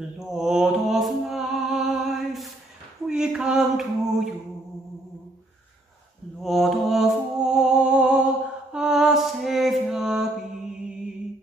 Lord of life, we come to you. Lord of all, our Saviour be.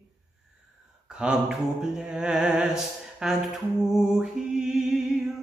Come to bless and to heal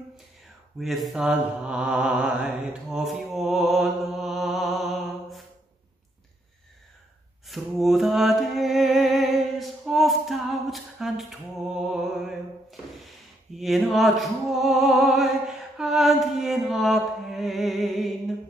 with the light of your love. Through the doubt in our joy and in our pain,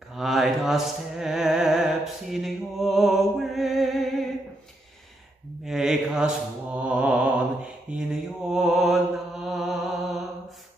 guide our steps in your way. Make us one in your love.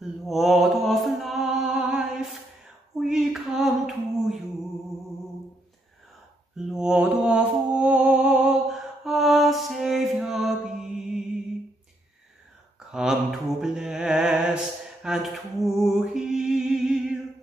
Lord of life, we come to you. Lord of all, Saviour be. Come to bless and to heal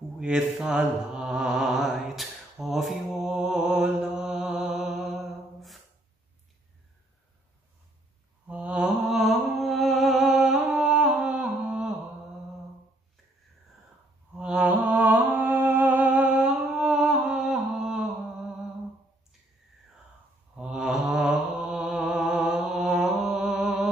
with the light